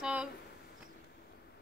So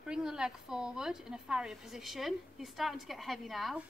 bring the leg forward in a farrier position. He's starting to get heavy now.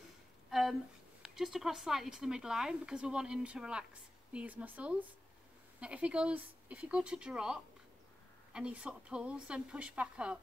Um, just across slightly to the midline because we want him to relax these muscles. Now if he goes, if you go to drop and he sort of pulls, then push back up.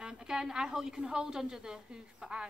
Um, again, I hold, you can hold under the hoof, but I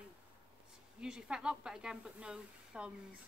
usually fetlock, but again, but no thumbs.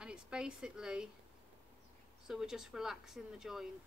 And it's basically, so we're just relaxing the joint.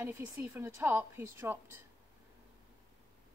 And if you see from the top, he's dropped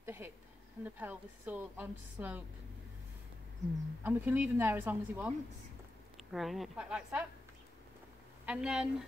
the hip and the pelvis is all onto slope. Hmm. And we can leave him there as long as he wants, Right. like like that. And then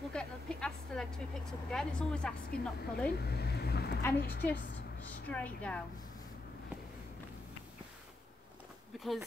we'll get the pick, ask the leg to be picked up again. It's always asking, not pulling. And it's just straight down. Because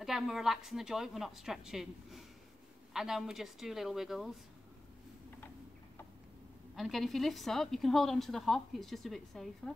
again, we're relaxing the joint, we're not stretching. And then we just do little wiggles. And again, if he lifts up, you can hold on to the hock, it's just a bit safer.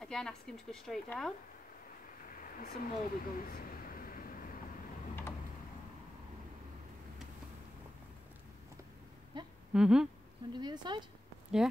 Again, ask him to go straight down. And some more wiggles. Mm-hmm. Want to do the other side? Yeah.